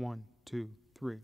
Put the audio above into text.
One, two, three.